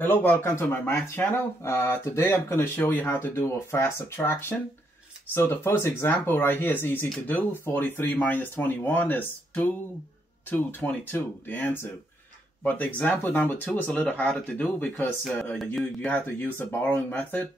Hello, welcome to my math channel. Uh, today I'm going to show you how to do a fast subtraction. So the first example right here is easy to do. 43 minus 21 is 2, 2, 22, the answer. But the example number two is a little harder to do because uh, you, you have to use the borrowing method.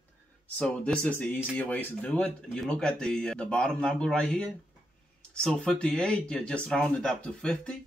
So this is the easier way to do it. You look at the, uh, the bottom number right here. So 58, you just round it up to 50.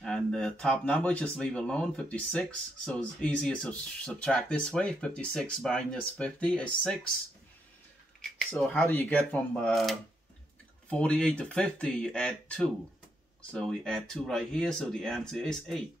And the top number, just leave alone, 56. So it's easier to subtract this way. 56 minus 50 is 6. So how do you get from uh, 48 to 50? You add 2. So you add 2 right here, so the answer is 8.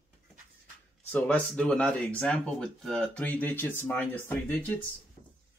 So let's do another example with uh, 3 digits minus 3 digits.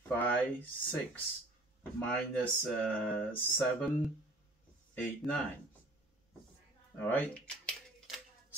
5, 6, minus, uh, 7, 8, 9. Alright.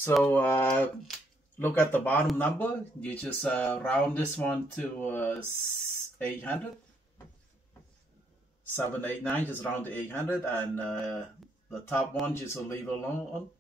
So uh, look at the bottom number. You just uh, round this one to uh, 800. 789, just round to 800. And uh, the top one, just leave alone.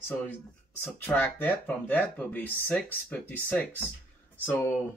So subtract that from that will be 656. So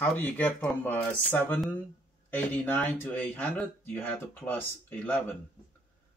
how do you get from uh, 789 to 800? You have to plus 11.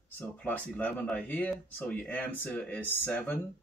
So plus 11 right here. So your answer is 7,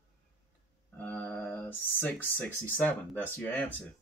uh, 667. That's your answer.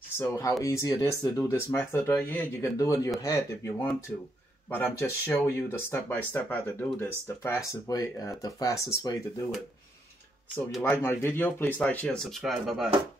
So how easy it is to do this method right here. You can do it in your head if you want to. But I'm just showing you the step-by-step -step how to do this. The fastest way, uh, the fastest way to do it. So if you like my video, please like, share, and subscribe. Bye-bye.